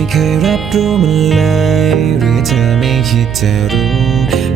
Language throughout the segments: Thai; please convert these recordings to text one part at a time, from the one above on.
ม่เคยรับรู้มันเลย หรือเธอไม่คิดจะรู้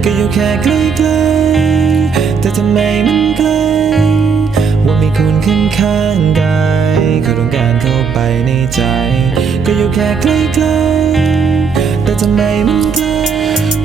ก็อยู่แค่ใกล้ๆแต่ทำไมมันไกล ว่ามีคนข้างข้างๆกายเขาต้องการเข้าไปในใจ ก็อยู่แค่ใกล้ๆแต่ทำไมมันไกล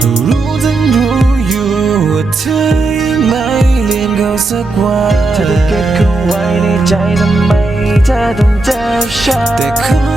ก็รู้ทั้งรู้อยู่ว่าเธอยังไม่เลือนเขาสักวันเธอเก็บเขาไว้ในใจทำไมเธอต้องเจ็บช้ำแต่ขอ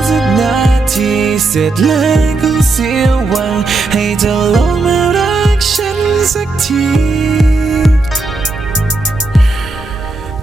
สักนาที เสร็จแล้วก็เสียหวัง ให้เธอลองมารักฉันสักที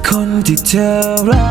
คนที่เธอรั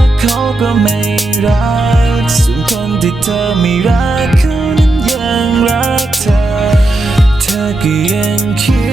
ก เขาก็ไม่รัก ส่วนคนที่เธอไม่รักเขานั้นยังรักเธอ เธอก็ยังคิ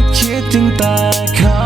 ด คิดถึงแต่เขา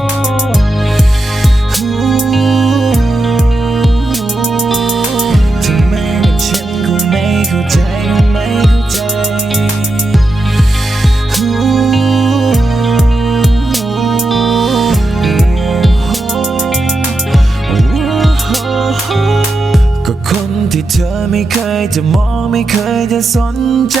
ที่เธอไม่เคยจะมองไม่เคยจะสนใจ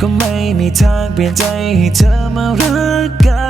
ก็ไม่มีทางเปลี่ยนใจให้เธอมารักกั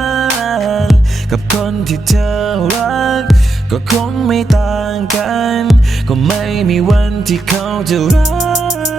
น กับคนที่เธอรัก ก็คงไม่ต่างกัน ก็ไม่มีวันที่เขาจะรั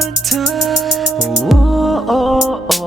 กเธอ โอ้โอ้โอ้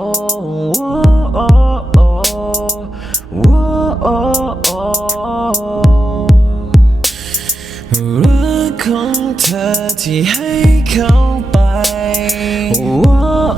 ธอที่ให้เขาไปโอ้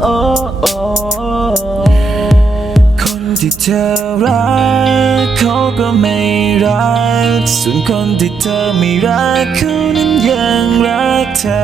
โอ้โอ้คนที่เธอรักเขาก็ไม่รัก ส่วนคนที่เธอไม่รักเขานั้นยังรักเธอ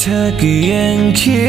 เธอก็ยังคิ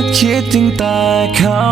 ดคิดถึงแต่เขา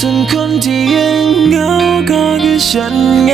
ส่วนคนที่ยังเหงาก็คือฉันไง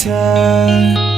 เธอ